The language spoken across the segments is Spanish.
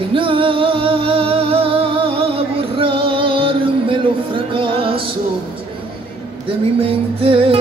a borrarme los fracasos de mi mente.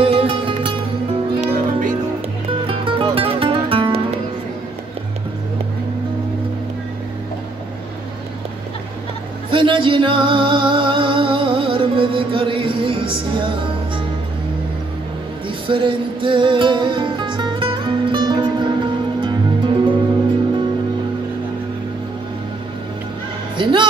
Ven a llenarme de caricias diferentes.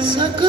Sacarme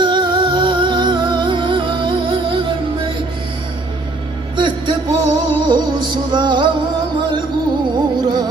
de este pozo de amargura.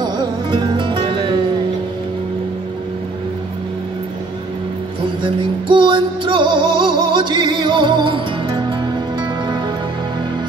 Donde me encuentro yo.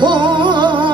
y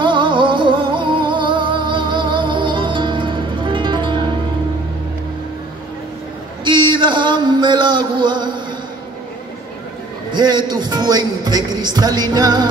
de tu fuente cristalina.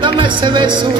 Dame ese beso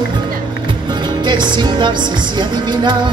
que sin darse se adivina.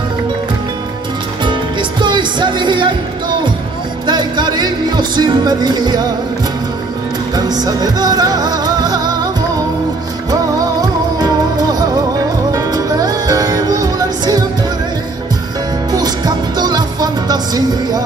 Estoy sediento del cariño sin medida, danza de dar de siempre buscando la fantasía,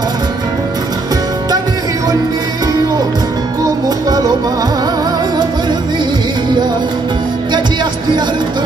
que ya estoy harto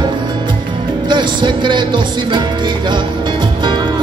de secretos y mentiras,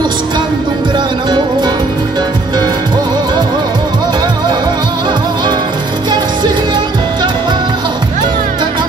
buscando un gran amor. Oh, oh, oh, oh, que sienta capaz de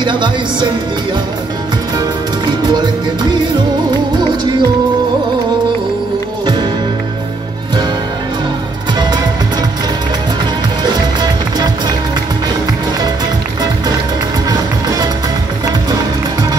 mirada encendida, igual que miro yo.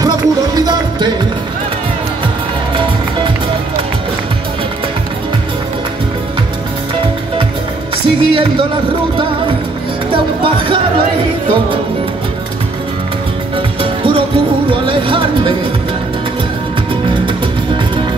Procuro olvidarte siguiendo la ruta de un pajarito. Alejarme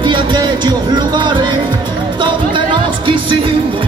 de aquellos lugares donde nos quisimos.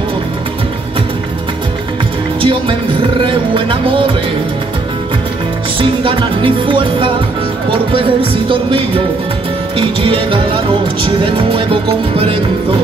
Yo me enreo en amores sin ganas ni fuerza por ver si dormido y llega la noche de nuevo comprendo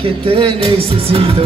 que te necesito.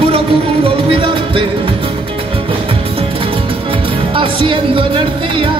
Procuro olvidarte, haciendo en el día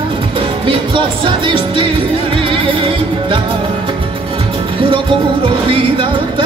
mi cosa distinta. Procuro olvidarte,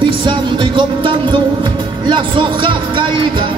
pisando y contando las hojas caídas.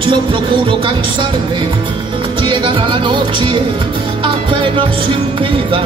Yo procuro cansarme, llegar a la noche apenas sin vida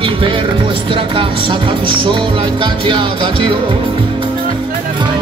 y ver nuestra casa tan sola y callada. Yo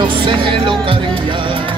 no sé lo haría